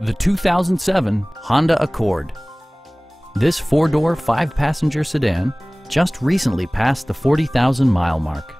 The 2007 Honda Accord. This four-door, five-passenger sedan just recently passed the 40,000 mile mark.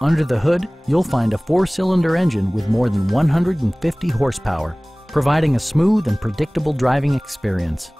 Under the hood, you'll find a four-cylinder engine with more than 150 horsepower, providing a smooth and predictable driving experience.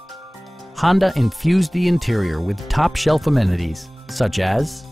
Honda infused the interior with top-shelf amenities such as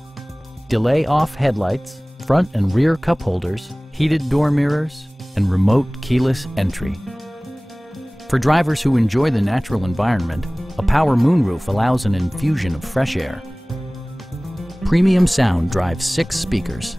delay-off headlights, front and rear cup holders, heated door mirrors, and remote keyless entry. For drivers who enjoy the natural environment, a power moonroof allows an infusion of fresh air. Premium sound drives six speakers,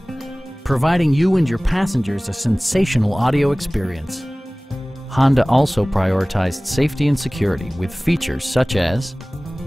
providing you and your passengers a sensational audio experience. Honda also prioritized safety and security with features such as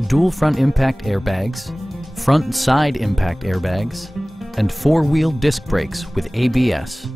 dual front impact airbags, front and side impact airbags, and four-wheel disc brakes with ABS.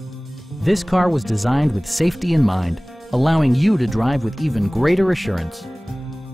This car was designed with safety in mind, allowing you to drive with even greater assurance.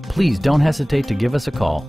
Please don't hesitate to give us a call